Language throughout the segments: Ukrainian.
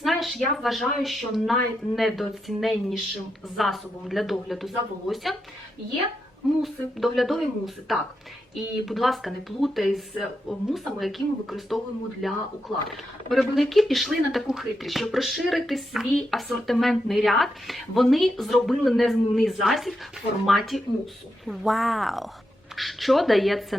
Знаєш, я вважаю, що найнедооціненнішим засобом для догляду за волоссям є муси, доглядові муси. Так. І, будь ласка, не плутай з мусами, які ми використовуємо для укладу. Виробники пішли на таку хитрість, щоб розширити свій асортиментний ряд. Вони зробили незмивний засіб в форматі мусу. Wow. Що дає це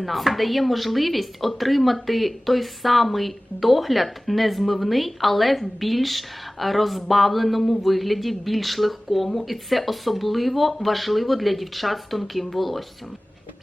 нам? Це дає можливість отримати той самий догляд, незмивний, але в більш е, розбавленому вигляді, більш легкому. І це особливо важливо для дівчат з тонким волоссям.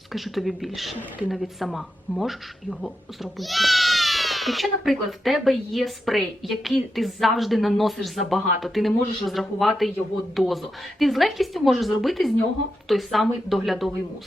Скажу тобі більше, ти навіть сама можеш його зробити. Якщо, наприклад, в тебе є спрей, який ти завжди наносиш забагато, ти не можеш розрахувати його дозу, ти з легкістю можеш зробити з нього той самий доглядовий мус.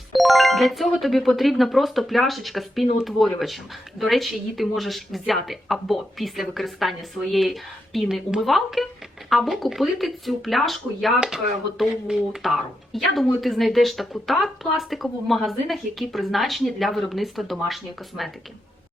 Для цього тобі потрібна просто пляшечка з піноутворювачем. До речі, її ти можеш взяти або після використання своєї піни умивалки, або купити цю пляшку як е, готову тару. Я думаю, ти знайдеш таку тару пластикову в магазинах, які призначені для виробництва домашньої косметики.